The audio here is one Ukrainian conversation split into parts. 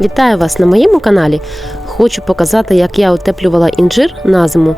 Вітаю вас на моєму каналі. Хочу показати, як я утеплювала інжир на зиму.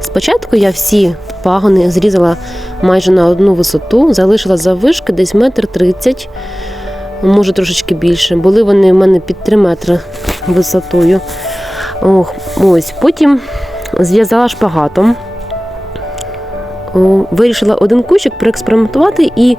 Спочатку я всі пагони зрізала майже на одну висоту, залишила заввишки десь метр тридцять, може трошечки більше. Були вони в мене під 3 метри висотою. Ох, ось. Потім зв'язала шпагатом. Вирішила один кущик проекспериментувати і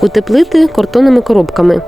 утеплити картонними коробками.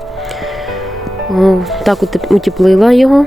О, Так утеп- утеплила його,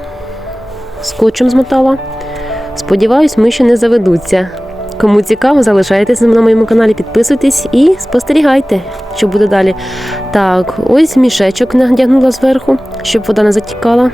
скотчем змотала. Сподіваюсь, ми ще не заведуться. Кому цікаво, залишайтеся на моєму каналі, підписуйтесь і спостерігайте, що буде далі. Так, ось мішечок надягнула зверху, щоб вода не затікала.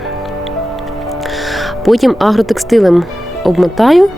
Потім агротекстилем обмотаю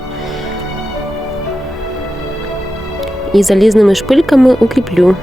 і залізними шпильками укріплю.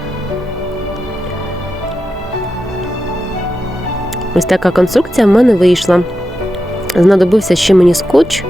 Ось така конструкція в мене вийшла. Знадобився ще мені скотч.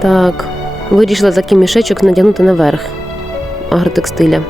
Так, вирішила такий мішечок надягнути наверх агротекстиля,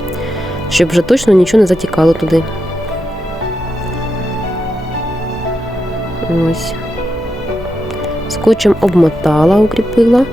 щоб вже точно нічого не затікало туди. Ось. Скотчем обмотала, укріпила.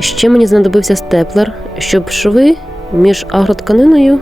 Ще мені знадобився степлер, щоб шви між агротканиною,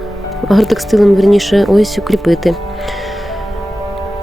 агротекстилем, верніше, ось укріпити.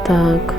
Так.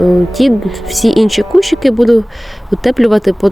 Е, Ті всі інші кущики буду утеплювати по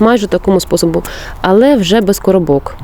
майже такому способу, але вже без коробок.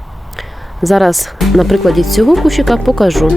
Зараз на прикладі цього кущика покажу.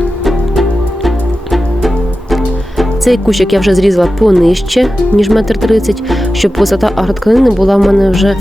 Цей кущик я вже зрізала понижче, ніж метр тридцять, щоб висота агротканини була в мене вже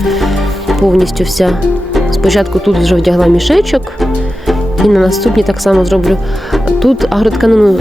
повністю вся. Спочатку тут вже вдягла мішечок, і на наступній так само зроблю. Тут агротканину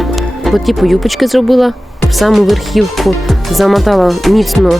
по типу юпочки зробила саму верхівку, замотала міцно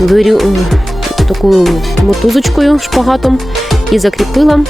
вирю, такою мотузочкою шпагатом і закріпила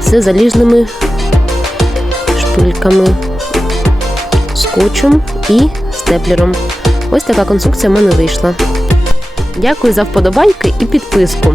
все заліжними шпильками, скотчем і степлером. Ось така конструкція в мене вийшла. Дякую за вподобайки і підписку.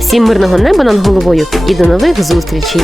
Всім мирного неба над головою і до нових зустрічей!